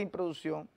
en producción.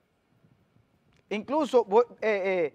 Incluso, eh, eh,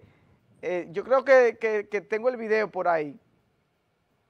eh, yo creo que, tengo el video por ahí.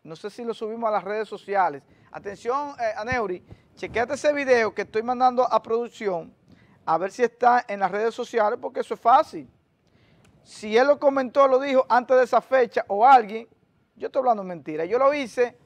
No sé si lo subimos a las redes sociales. Atención, Aneuri, chequeate ese video que estoy mandando a producción, a ver si está en las redes sociales, porque eso es fácil. Si él lo comentó, lo dijo antes de esa fecha, o alguien, yo estoy hablando mentira. Yo lo hice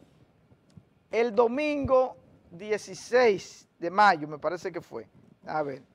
el domingo 16 de mayo, me parece que fue. A ver.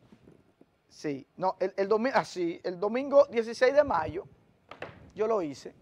Sí, no, el, domingo, así, el domingo 16 de mayo, yo lo hice.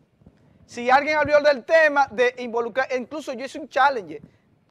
Si alguien habló del tema de involucrar, incluso yo hice un challenge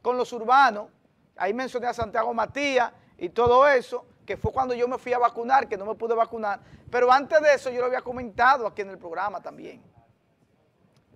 con los urbanos, ahí mencioné a Santiago Matías y todo eso, que fue cuando yo me fui a vacunar, que no me pude vacunar, pero antes de eso yo lo había comentado aquí en el programa también.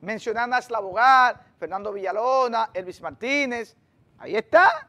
Mencioné a Nasla Bogar, Fernando Villalona, Elvis Martínez, ahí está.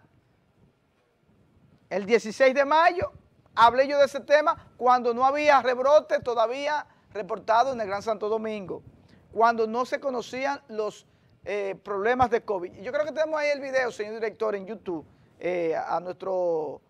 El 16 de mayo hablé yo de ese tema cuando no había rebrote todavía reportado en el Gran Santo Domingo, cuando no se conocían los eh, problemas de COVID. Yo creo que tenemos ahí el video, señor director, en YouTube, eh, a nuestro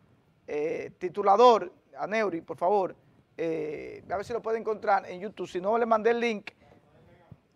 eh, titulador, a Neuri, por favor, a ver si lo puede encontrar en YouTube, si no le mandé el link,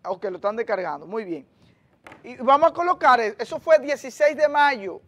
ok, lo están descargando, muy bien. Y vamos a colocar, eso fue el 16 de mayo,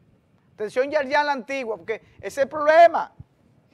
atención ya en la antigua, porque ese es el problema,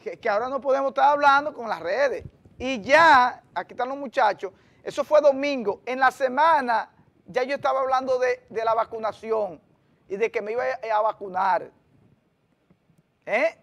que, ahora no podemos estar hablando con las redes. Y ya, aquí están los muchachos, eso fue domingo, en la semana ya yo estaba hablando de, la vacunación y de que me iba a, vacunar. ¿Eh?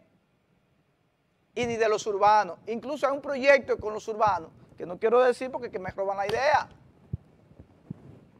Y ni de los urbanos. Incluso hay un proyecto con los urbanos, que no quiero decir porque que me roban la idea.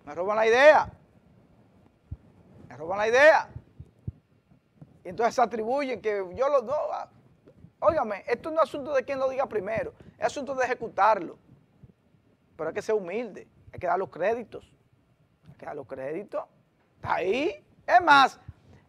Me roban la idea. Me roban la idea. Y entonces se atribuyen que yo los dos... Óigame, esto no es asunto de quien lo diga primero, es asunto de ejecutarlo. Pero hay que ser humilde, hay que dar los créditos. Hay que dar los créditos. Está ahí. Es más,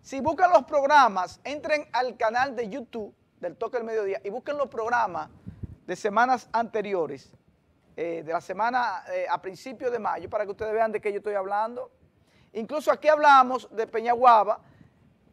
si buscan los programas, entren al canal de YouTube del Toque del Mediodía y busquen los programas de semanas anteriores, eh, de la semana eh, a principios de mayo, para que ustedes vean de qué yo estoy hablando. Incluso aquí hablamos de Peñaguaba,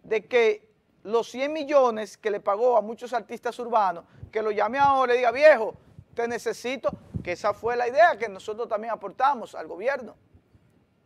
de que los 100 millones que le pagó a muchos artistas urbanos, que lo llame ahora y diga, viejo, te necesito, que esa fue la idea que nosotros también aportamos al gobierno.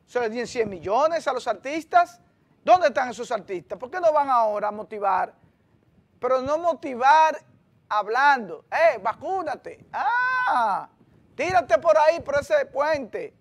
Se le dieron 100 millones a los artistas. ¿Dónde están esos artistas? ¿Por qué no van ahora a motivar? Pero no motivar hablando. ¡Eh, vacúnate! ¡Ah! Tírate por ahí, por ese puente.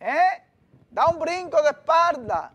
¿Eh? Da un brinco de espalda.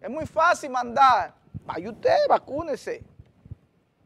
Es muy fácil mandar. Vaya usted, vacúnese.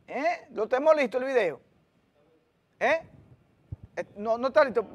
¿Eh? ¿Lo tenemos listo el video? ¿Eh? ¿Eh? No, no está listo.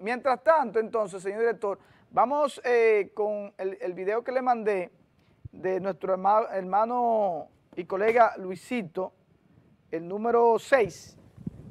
Mientras tanto, entonces, señor director, vamos eh, con el, video que le mandé de nuestro hermano, y colega Luisito, el número 6,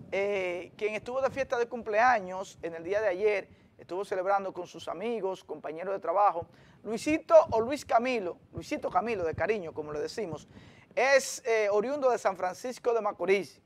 quien estuvo de fiesta de cumpleaños en el día de ayer, estuvo celebrando con sus amigos, compañeros de trabajo, Luisito o Luis Camilo, Luisito Camilo de cariño, como le decimos, es eh, oriundo de San Francisco de Macorís,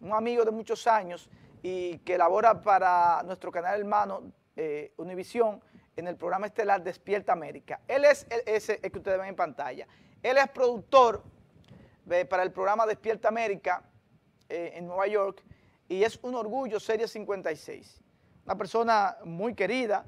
un amigo de muchos años y que labora para nuestro canal hermano eh, Univisión en el programa estelar Despierta América. Él es ese que ustedes ven en pantalla. Él es productor para el programa Despierta América eh, en Nueva York y es un orgullo Serie 56. Una persona muy querida,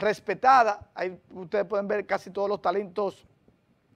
respetada. Ahí ustedes pueden ver casi todos los talentos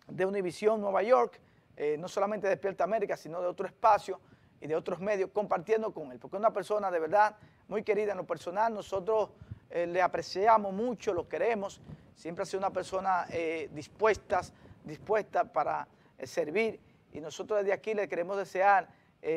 de Univisión Nueva York, eh, no solamente de Despierta América, sino de otro espacio y de otros medios, compartiendo con él, porque es una persona de verdad muy querida en lo personal, nosotros eh, le apreciamos mucho, lo queremos, siempre ha sido una persona eh, dispuesta, dispuesta para servir, y nosotros desde aquí le queremos desear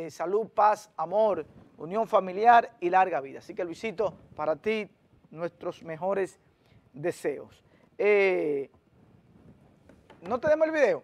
salud, paz, amor, unión familiar y larga vida. Así que Luisito, para ti, nuestros mejores deseos. Eh, ¿No tenemos el video?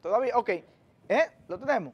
Todavía, ok. ¿Eh? ¿Lo tenemos?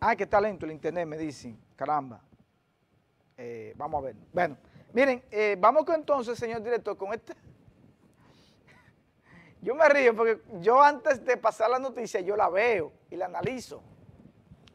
Ah, que está lento el internet, me dicen. Caramba. Eh, vamos a ver. Bueno, miren, eh, vamos con entonces, señor director, con este... Yo me río porque yo antes de pasar la noticia, yo la veo y la analizo.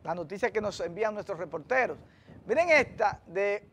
La noticia que nos envían nuestros reporteros. Miren esta de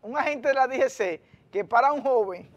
un agente de la DGC que para un joven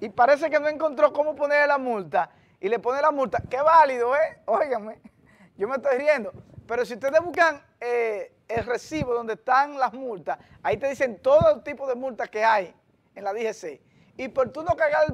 y parece que no encontró cómo ponerle la multa y le pone la multa, qué válido, ¿eh? Óigame, yo me estoy riendo, Pero si ustedes buscan eh, el recibo donde están las multas, ahí te dicen todo el tipo de multas que hay en la DGC. Y por tú no cargar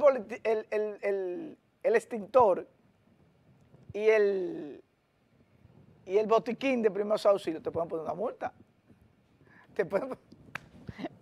el, el, extintor y el, y el botiquín de primeros auxilios, te pueden poner una multa.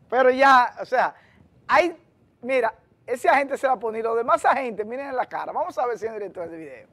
pero ya, o sea, hay, mira, ese agente se va a poner, los demás agentes, miren en la cara. Vamos a ver si en directo ese video.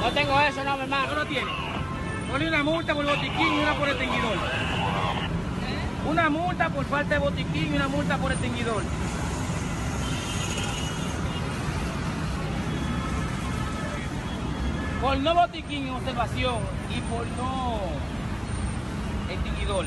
No tengo eso, no, mi hermano. ¿No lo tiene? Ponle una multa por botiquín y una por extinguidor. Una multa por falta de botiquín y una multa por extinguidor. Por no botiquín en observación y por no extinguidor.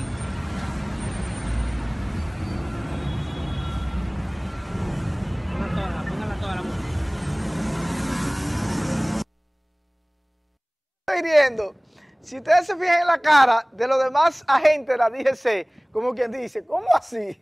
hiriendo. Si ustedes se fijan en la cara de los demás agentes de la DGC, como quien dice, ¿cómo así?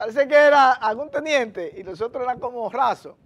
Parece que era algún teniente y nosotros eran como raso.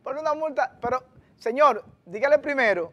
Por una multa, pero señor, dígale primero,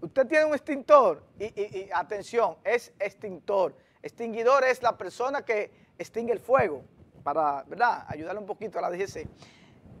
usted tiene un extintor y, y atención, es extintor. Extinguidor es la persona que extingue el fuego para, ¿verdad?, ayudarle un poquito a la DGC.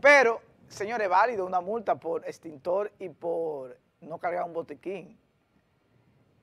Pero señor, es válido una multa por extintor y por no cargar un botiquín.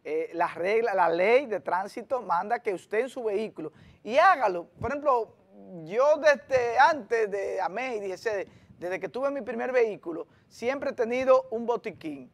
Eh, la regla, la ley de tránsito manda que usted en su vehículo, y hágalo, por ejemplo, yo desde antes de AMEI, dije, desde que tuve mi primer vehículo, siempre he tenido un botiquín.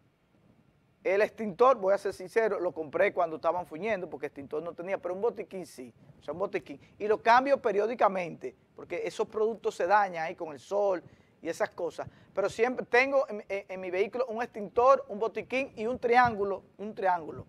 El extintor, voy a ser sincero, lo compré cuando estaban fuñendo, porque extintor no tenía, pero un botiquín sí, o sea, un botiquín. Y lo cambio periódicamente, porque esos productos se dañan ahí con el sol, y esas cosas. Pero siempre tengo en, mi vehículo un extintor, un botiquín y un triángulo, un triángulo.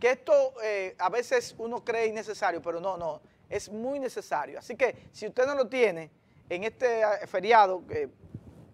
Que esto eh, a veces uno cree innecesario, pero no, no, es muy necesario. Así que si usted no lo tiene en este eh, feriado,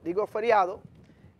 digo feriado,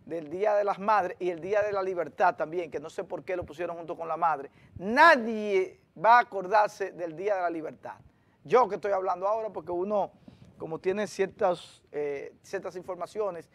del Día de las Madres y el Día de la Libertad también, que no sé por qué lo pusieron junto con la madre, nadie va a acordarse del Día de la Libertad. Yo que estoy hablando ahora porque uno como tiene ciertas, eh, ciertas informaciones,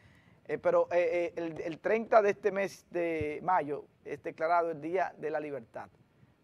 eh, pero eh, el, 30 de este mes de mayo es declarado el Día de la Libertad,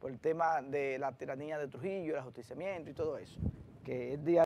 por el tema de la tiranía de Trujillo, el ajusticiamiento y todo eso, que es día